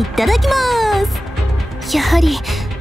いただきます。やはり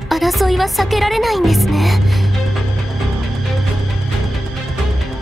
争いは避けられないんですね。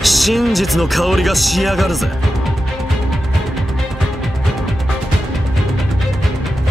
真実の香りが仕上がるぜ。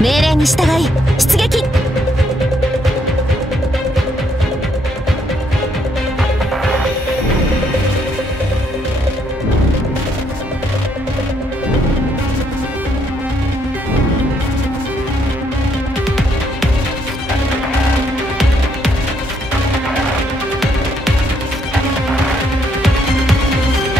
命令に従い出撃。